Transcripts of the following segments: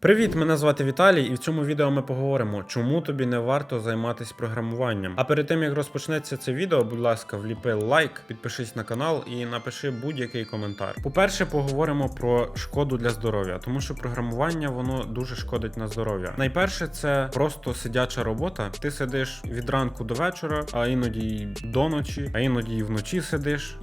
Привіт, мене звати Віталій, і в цьому відео ми поговоримо, чому тобі не варто займатися програмуванням. А перед тим як розпочнеться це відео, будь ласка, вліпи лайк, підпишись на канал і напиши будь-який коментар. По-перше, поговоримо про шкоду для здоров'я, тому що програмування воно дуже шкодить на здоров'я. Найперше, це просто сидяча робота. Ти сидиш від ранку до вечора, а іноді й до ночі, а іноді і вночі сидиш,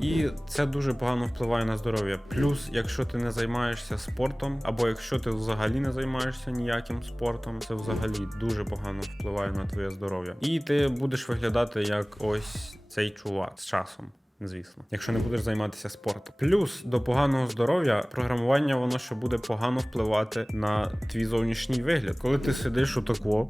і це дуже погано впливає на здоров'я. Плюс, якщо ти не займаєшся спортом, або якщо ти взагалі не займаєшся ніяким спортом, це взагалі дуже погано впливає на твоє здоров'я. І ти будеш виглядати як ось цей чувак з часом. Звісно, якщо не будеш займатися спортом. Плюс до поганого здоров'я програмування воно ще буде погано впливати на твій зовнішній вигляд. Коли ти сидиш отако,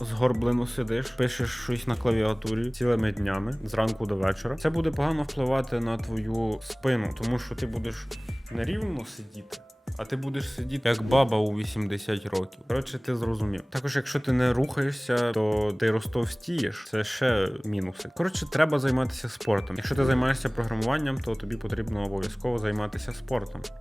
згорблено сидиш, пишеш щось на клавіатурі цілими днями зранку до вечора. Це буде погано впливати на твою спину, тому що ти будеш нерівно сидіти. А ти будеш сидіти як баба у 80 років. Коротше, ти зрозумів. Також, якщо ти не рухаєшся, то ти розтовстієш. Це ще мінуси. Коротше, треба займатися спортом. Якщо ти займаєшся програмуванням, то тобі потрібно обов'язково займатися спортом,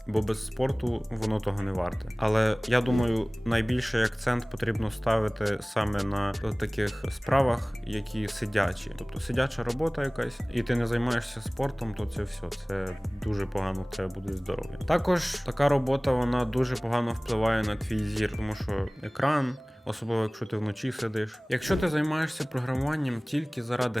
бо без спорту воно того не варте. Але я думаю, найбільший акцент потрібно ставити саме на таких справах, які сидячі, тобто сидяча робота якась, і ти не займаєшся спортом, то це все. Це дуже погано тебе буде здоров'я. Також така робота вона дуже погано впливає на твій зір, тому що екран. Особливо, якщо ти вночі сидиш. Якщо ти займаєшся програмуванням тільки заради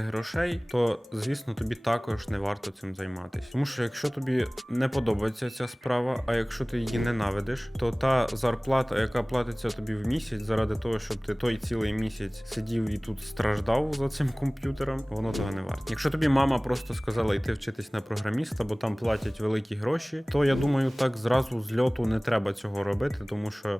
грошей, то звісно тобі також не варто цим займатися. Тому що якщо тобі не подобається ця справа, а якщо ти її ненавидиш, то та зарплата, яка платиться тобі в місяць, заради того, щоб ти той цілий місяць сидів і тут страждав за цим комп'ютером, воно того не варто. Якщо тобі мама просто сказала йти вчитись на програміста, бо там платять великі гроші, то я думаю, так зразу з льоту не треба цього робити, тому що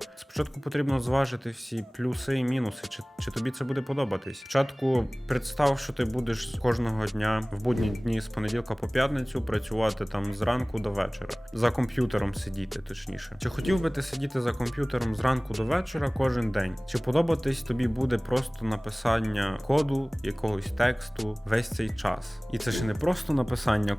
спочатку потрібно зважити всі плюси і мінуси, чи, чи тобі це буде подобатись. Спочатку представ, що ти будеш кожного дня в будні дні з понеділка по п'ятницю працювати там зранку до вечора, за комп'ютером сидіти, точніше. Чи хотів би ти сидіти за комп'ютером зранку до вечора кожен день? Чи подобатись тобі буде просто написання коду, якогось тексту весь цей час? І це ще не просто написання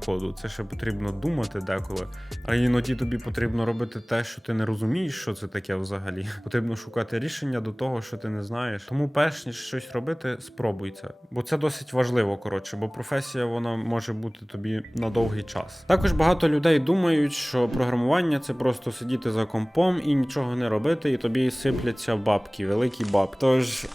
коду, це ще потрібно думати деколи. А іноді тобі потрібно робити те, що ти не розумієш, що це таке взагалі. Потрібно шукати рішення до того, що ти не знаєш. Тому, перш ніж щось робити, спробуй це. Бо це досить важливо, коротше, бо професія вона може бути тобі на довгий час. Також багато людей думають, що програмування це просто сидіти за компом і нічого не робити, і тобі сипляться бабки, великі бабки. Тож,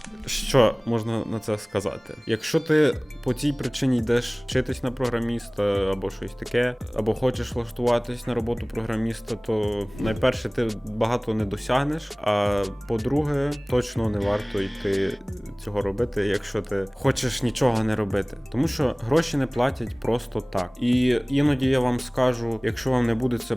що можна на це сказати? Якщо ти по цій причині йдеш вчитись на програміста або щось таке, або хочеш влаштуватись на роботу програміста, то найперше ти багато не досягнеш. А по-друге, точно не варто йти цього робити, якщо ти хочеш нічого не робити. Тому що гроші не платять просто так. І іноді я вам скажу, якщо вам не буде це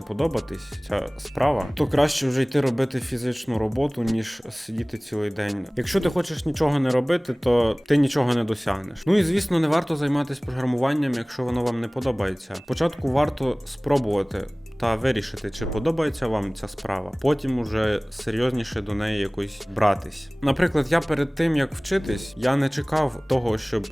подобатись, ця справа, то краще вже йти робити фізичну роботу, ніж сидіти цілий день. Якщо ти хочеш нічого не робити, то ти нічого не досягнеш. Ну і звісно, не варто займатися програмуванням, якщо воно вам не подобається. Спочатку варто спробувати. Та вирішити, чи подобається вам ця справа. Потім уже серйозніше до неї якось братись. Наприклад, я перед тим як вчитись, я не чекав того, щоб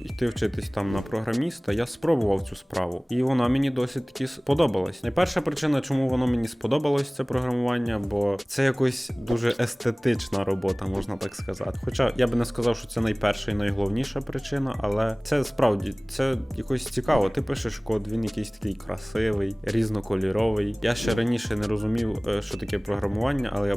йти вчитись там на програміста. Я спробував цю справу, і вона мені досить таки сподобалась. Найперша причина, чому воно мені сподобалось, це програмування, бо це якось дуже естетична робота, можна так сказати. Хоча я би не сказав, що це найперша і найголовніша причина, але це справді це якось цікаво. Ти пишеш код, він якийсь такий красивий, різнокольоровий. Я ще раніше не розумів, е, що таке програмування, але я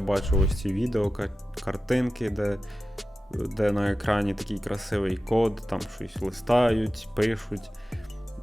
бачу ось ці відео, картинки, де, де на екрані такий красивий код, там щось листають, пишуть.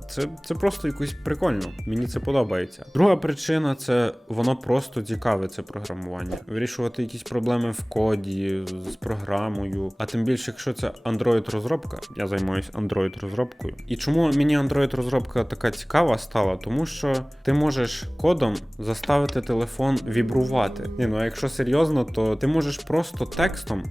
Це, це просто якось прикольно. Мені це подобається. Друга причина це воно просто цікаве, це програмування. Вирішувати якісь проблеми в коді з програмою. А тим більше, якщо це Android-розробка, я займаюся Android-розробкою. І чому мені Android-розробка така цікава стала? Тому що ти можеш кодом заставити телефон вібрувати. Ні, ну а якщо серйозно, то ти можеш просто текстом,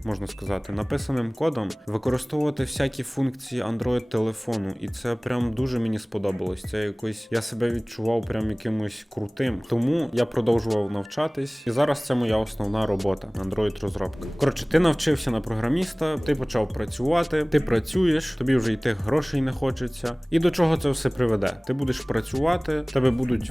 можна сказати, написаним кодом використовувати всякі функції Android телефону. І це прям дуже мені сподобалось. Це якось я себе відчував прям якимось крутим. Тому я продовжував навчатись, і зараз це моя основна робота Android розробка. Коротше, ти навчився на програміста, ти почав працювати, ти працюєш, тобі вже й тих грошей не хочеться. І до чого це все приведе? Ти будеш працювати, тебе будуть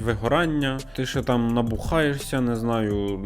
вигорання, ти ще там набухаєшся, не знаю,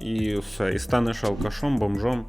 і все, і станеш алкашом, бомжом.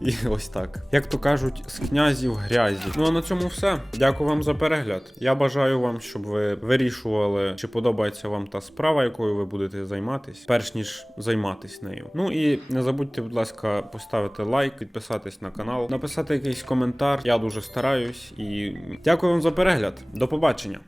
І ось так. Як то кажуть, з князів грязі. Ну а на цьому все. Дякую вам за перегляд. Я бажаю вам, щоб ви вирішували, чи подобається вам та справа, якою ви будете займатися, перш ніж займатися нею. Ну і не забудьте, будь ласка, поставити лайк, підписатись на канал, написати якийсь коментар. Я дуже стараюсь і дякую вам за перегляд. До побачення.